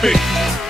Miami.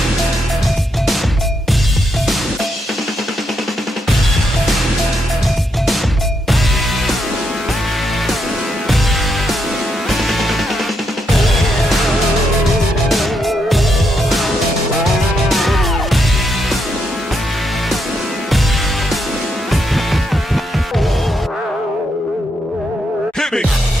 Big.